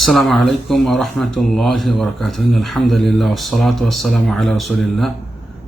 আসসালামু আলাইকুম রহমতুল্লাহ বরকাত আলহামদুলিল্লাহ ওসলাত ওসালাম আল্লাহ রসুলিল্লাহ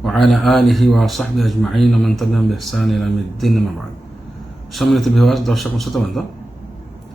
ওয়ালা আলহি ওয়াসাহদ আজমাইন। ওমান তাবিআম বিহসান ইলা ইয়াউমিদ্দিন মাবাদ সম্মানিত বিভাগ দর্শক শ্রোতাবৃন্দ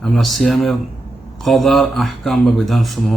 আমরা সিয়ামের কদার, আহকাম বা বিধানসমূহ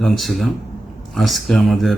জানছিলাম। আজকে আমাদের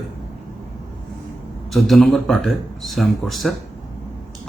চোদ্দ নম্বর পার্টে সিয়াম কোর্সের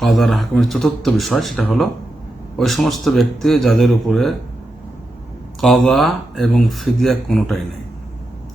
কদার, আহকামের চতুর্থ বিষয়, সেটা হলো ওই সমস্ত ব্যক্তি যাদের উপরে কদা এবং ফিদিয়া কোনোটাই নেই।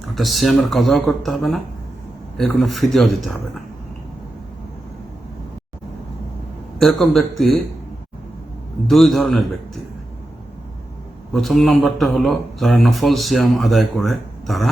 অর্থাৎ সিয়ামের কদাও করতে হবে না, এর কোনো ফিদিয়াও দিতে হবে না। এরকম ব্যক্তি দুই ধরনের ব্যক্তি। প্রথম নম্বরটা হলো যারা নফল সিয়াম আদায় করে, তারা।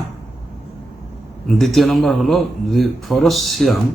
দ্বিতীয় নম্বর হলো যদি ফরজ সিয়াম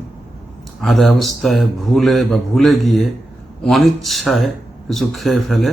আদায় অবস্থায় ভুলে বা ভুলে গিয়ে অনিচ্ছায় কিছু খেয়ে ফেলে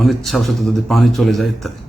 অনিচ্ছাবশত যদি পানি চলে যায় ইত্যাদি।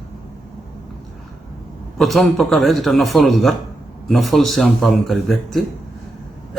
প্রথম প্রকারে যেটা নফল রোজগার নফল শ্যাম পালনকারী ব্যক্তি,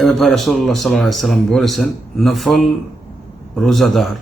এ ব্যাপারে সাল্লাহ সাল্লাম বলেছেন, নফল রোজাদার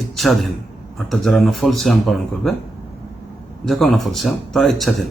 ইচ্ছাধীন, অর্থাৎ যারা নফল শ্যাম পালন করবে, যে কোনো নফল শ্যাম তারা ইচ্ছাধীন।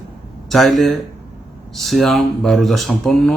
চাইলে শ্যাম বা রোজা সম্পন্ন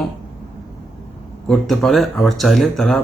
করতে পারে, আবার চাইলে তারা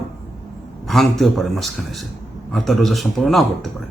ভাঙতেও পারে মাঝখানে এসে, অর্থাৎ রোজা সম্পন্ন নাও করতে পারে।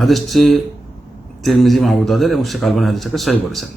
হাদিসটি তিরমিজি মাহবুদাদের এবং শেখ আলবানি হাদিসটাকে সহি বলেছেন।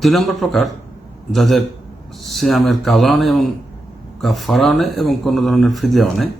দুই নম্বর প্রকার, যাদের সিয়ামের কালানে এবং কাফারানে এবং কোনো ধরনের ফিদিয়াও নেই,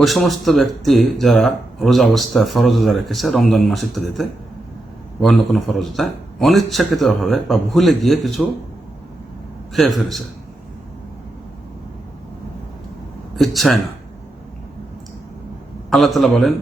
ওই সমস্ত ব্যক্তি যারা রোজা অবস্থায় ফরজ রোজা রেখেছে, রমজান মাস ইত্যাদিতে, বা অন্য কোনো ফরজ অনিচ্ছাকৃতভাবে বা ভুলে গিয়ে কিছু খেয়ে ফেলেছে। ইচ্ছায় না। আল্লাহ তালা বলেন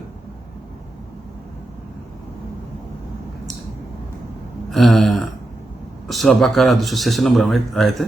সুরা বাকারা দুশো ছেষট্টি নম্বর আয়তে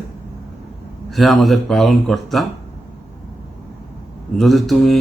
হে আমাদের পালন কর্তা যদি তুমি,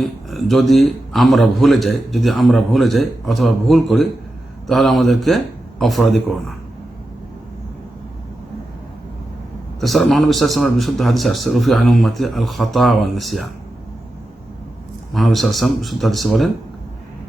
যদি আমরা ভুলে যাই, যদি আমরা ভুলে যাই অথবা ভুল করি, তাহলে আমাদেরকে অপরাধী করো না। তাছাড়া মহানবী সাল্লামের বিশুদ্ধ হাদিস আসছে রফি আনুমাতি আল খতা ওয়ান নিসিয়ান মহানবী সাল্লাম বিশুদ্ধ বলেন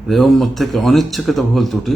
যে উম্মত থেকে অনিচ্ছাকৃত ভুল ত্রুটি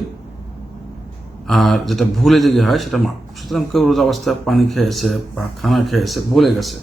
আর যেটা ভুলে যে হয় সেটা মাপ সুতরাং কেউ রোজা অবস্থায় পানি খেয়েছে বা খানা খেয়েছে, ভুলে গেছে।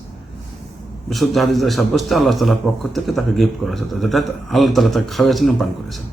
বিশুদ্ধ হাদিস সাব্যস্ত, আল্লাহ তালার পক্ষ থেকে তাকে গিফট করা হয়েছে। যেটা আল্লাহ তালা তাকে খাওয়াইছেন পান করেছেন,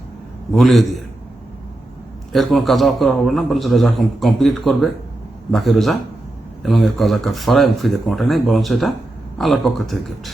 ভুলিয়ে দিয়ে। এর কোনো কাজা করা হবে না, বরঞ্চ রোজা কমপ্লিট করবে, বাকি রোজা এবং এর কাজা কাপ ফরা এবং ফিদে কোনোটা নেই, বরঞ্চ এটা আল্লাহর পক্ষ থেকে গিফট।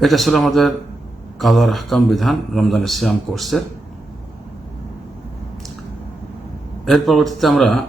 এটা ছিল আমাদের কাদার হাকাম বিধান, রমজানের সিয়াম কোর্সের। এর পরবর্তীতে আমরা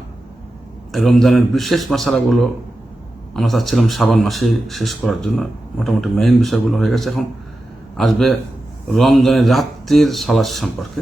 রমজানের বিশেষ মশালাগুলো আমরা চাচ্ছিলাম সাবান মাসে শেষ করার জন্য। মোটামুটি মেইন বিষয়গুলো হয়ে গেছে। এখন আসবে রমজানের রাত্রির সালাদ সম্পর্কে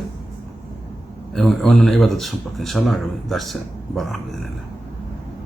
এবং অন্যান্য ইবাদত সম্পর্কে ইনশাল্লাহ আগামী দার্সে বলা হবে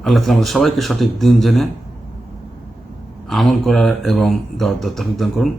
আল্লাহ তালা আমাদের সবাইকে সঠিক দিন জেনে আমল করার এবং দেওয়ার দান করুন।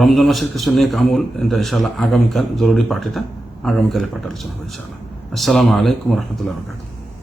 রমজান মাসের কিছু নেক আমল, এটা ইনশাল্লাহ আগামীকাল, জরুরি পার্টিটা আগামীকালের পাঠ আলোচনা হবে ইনশাআল্লাহ। আসসালামু আলাইকুম রহমতুল্লাহ বরকাত